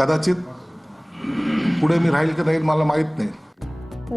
कदाचित पुढे मी राहील की नाही मला माहीत नाही.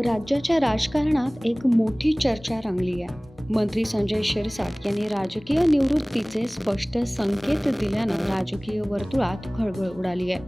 राज्याच्या राजकारणात एक मोठी चर्चा रंगली आहे. मंत्री संजय शिरसाट यांनी राजकीय निवृत्तीचे स्पष्ट संकेत दिल्यानं राजकीय वर्तुळात खळबळ उडाली आहे.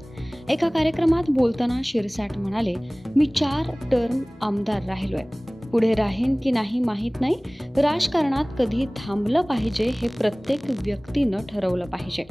एका कार्यक्रमात बोलताना शिरसाट म्हणाले मी चार टर्म आमदार राहिलोय. पुढे राहीन की नाही माहीत नाही. राजकारणात कधी थांबलं पाहिजे हे प्रत्येक व्यक्तीनं ठरवलं पाहिजे.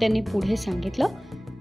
त्यांनी पुढे सांगितलं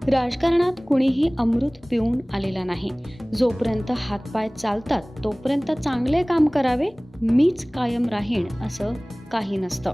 राजकारणात कुणीही अमृत पिऊन आलेला नाही. जोपर्यंत हातपाय चालतात तोपर्यंत चांगले काम करावे मीच कायम राहीन असं काही नसतं.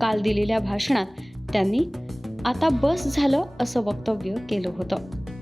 काल दिलेल्या भाषणात त्यांनी आता बस झालं असं वक्तव्य केलं होतं.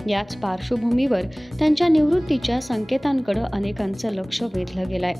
याच पार्श्वभूमीवर त्यांच्या निवृत्तीच्या संकेतांकडे अनेकांचं लक्ष वेधलं गेलंय.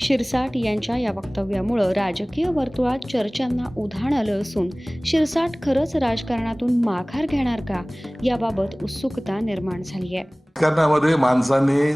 शिरसाट यांच्या या वक्तव्यामुळं राजकीय वर्तुळात चर्चांना उधाण आलं असून शिरसाट खरंच राजकारणातून माघार घेणार का? याबाबत उत्सुकता निर्माण झाली आहे. राजकारणामध्ये माणसाने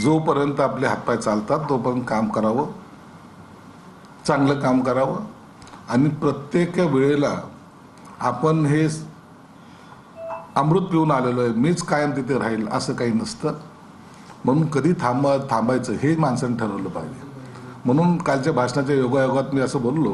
जोपर्यंत आपले हातपाय चालतात तोपर्यंत काम करावं चांगलं काम करावं. आणि प्रत्येक वेळेला आपण हे अमृत पिऊन आलेलो आहे मीच कायम तिथे राहील असं काही नसतं. म्हणून कधी थांबा थांबायचं हे माणसाने ठरवलं पाहिजे. म्हणून कालच्या भाषणाच्या योगायोगात मी असं बोललो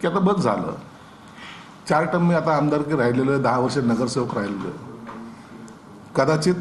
की आता बस झालं. चार टर्म मी आता आमदारकी राहिलेलो आहे दहा वर्ष नगरसेवक राहिलेलो. आहे कदाचित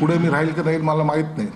पुढे मी राहील की नाही मला माहीत नाही.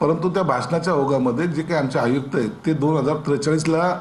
परंतु त्या भाषणाच्या ओघामध्ये जे काही आमचे आयुक्त आहेत ते दोन हजार त्रेचाळीसला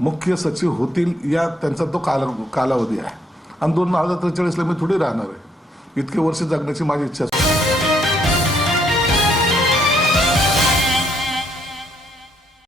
मुख्य सचिव होतील या त्यांचा तो काल कालावधी आहे. आणि दोन हजार त्रेचाळीसला मी थोडी राहणार आहे. इतके वर्ष जगण्याची माझी इच्छा